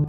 内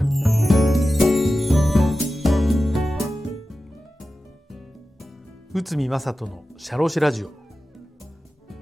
海正人の社労士ラジオ。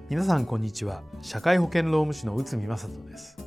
皆さんこんにちは。社会保険労務士の内海正人です。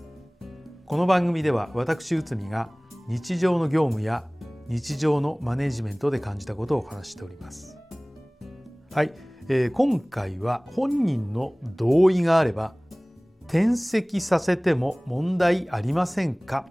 この番組では私内海が日常の業務や日常のマネジメントで感じたことをお話しております。はい、えー、今回は本人の同意があれば転籍させても問題ありませんか？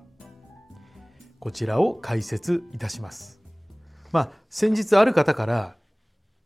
こちらを解説いたします。まあ先日ある方から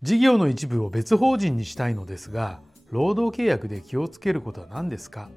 事業の一部を別法人にしたいのですが労働契約で気をつけることは何ですか？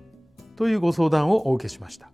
というご相談をお受けしました。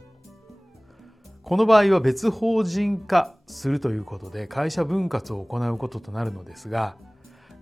この場合は別法人化するということで会社分割を行うこととなるのですが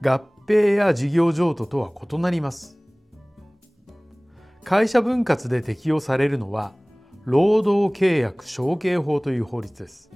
合併や事業譲渡とは異なります。会社分割で適用されるのは労働契約承継法という法律です。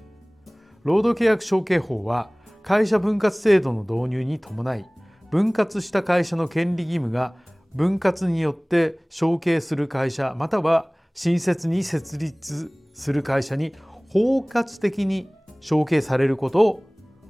労働契約承継法は会社分割制度の導入に伴い分割した会社の権利義務が分割によって承継する会社または新設に設立する会社に包括的に承継されることを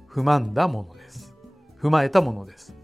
踏まんだものです。踏まえたものです。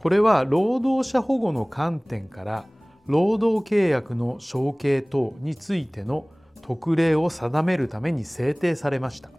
これは労働者保護の観点から労働契約の承継等についての特例を定めるために制定されました。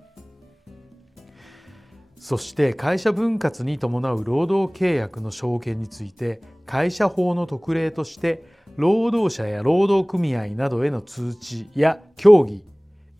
そして会社分割に伴う労働契約の承継について会社法の特例として労働者や労働組合などへの通知や協議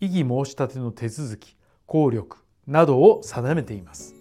異議申し立ての手続き効力などを定めています。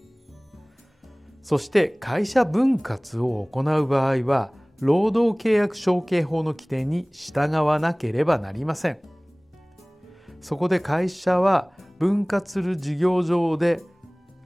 そして会社分割を行う場合は労働契約承継法の規定に従わなければなりません。そこで会社は分割する事業上で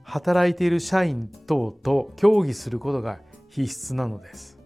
働いている社員等と協議することが必須なのです。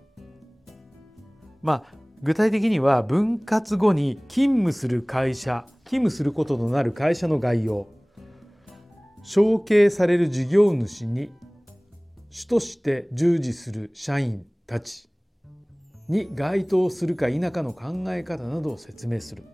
まあ具体的には分割後に勤務する会社勤務することとなる会社の概要。承継される事業主に主として従事する社員たち。に該当するか否かの考え方などを説明する。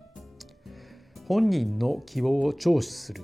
本人の希望を聴取する。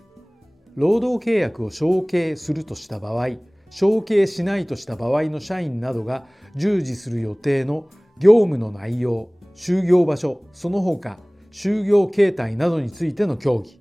労働契約を承継するとした場合承継しないとした場合の社員などが従事する予定の業務の内容就業場所その他就業形態などについての協議。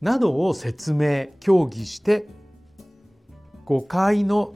などを説明協議して誤解の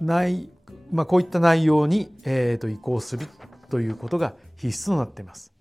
ない、まあ、こういった内容に、えー、と移行するということが必須となっています。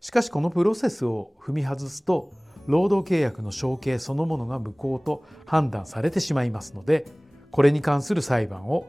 しかしこのプロセスを踏み外すと労働契約の承継そのものが無効と判断されてしまいますのでこれに関する裁判を、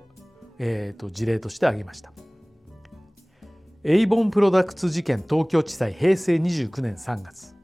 えー、と事例として挙げました。エイボンプロダクツ事件東京地裁平成29年3月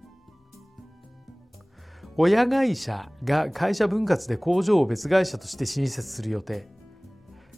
親会社が会社分割で工場を別会社として新設する予定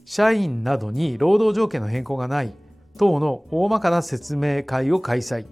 社員などに労働条件の変更がない等の大まかな説明会を開催。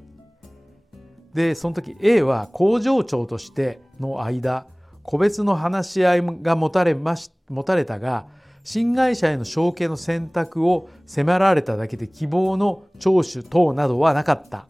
でその時 A は工場長としての間個別の話し合いが持たれまし持たれたが新会社への承継の選択を迫られただけで希望の聴取等などはなかった。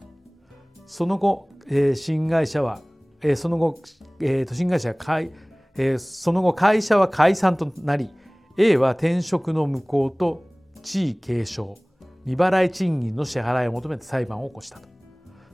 その後、えー、新会社はえその後、えー、新会社会、えー、その後会社は解散となり A は転職の無効と地位継承未払い賃金の支払いを求めて裁判を起こしたと。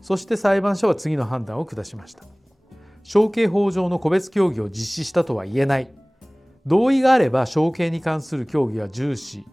そして裁判所は次の判断を下しました。承継法上の個別協議を実施したとは言えない。同意があれば承継に関する協議は重視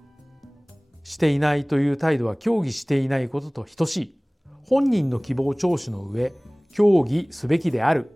していないという態度は協議していないことと等しい。本人の希望聴取の上協議すべきである。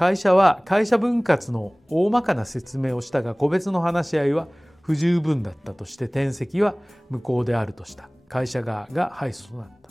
会社は会社分割の大まかな説明をしたが個別の話し合いは不十分だったとして転籍は無効であるとした。会社側が敗訴となった。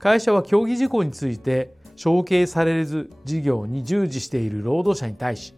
会社は協議事項について承継されず事業に従事している労働者に対し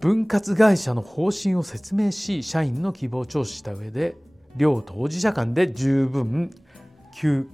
分割会社の方針を説明し社員の希望を聴取した上で両当事者間で十分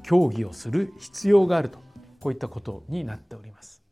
協議をする必要があると。こういったことになっております。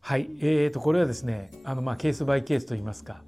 はい、えー、とこれはですねあのまあケースバイケースといいますか、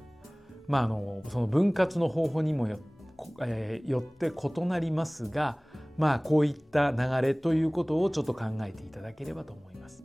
まあ、あのその分割の方法にもよ,、えー、よって異なりますがまあこういった流れということをちょっと考えていただければと思います。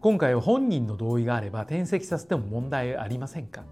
今回は本人の同意があれば転籍させても問題ありませんか？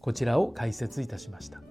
こちらを解説いたしました。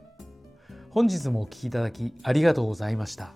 本日もお聴きいただきありがとうございました。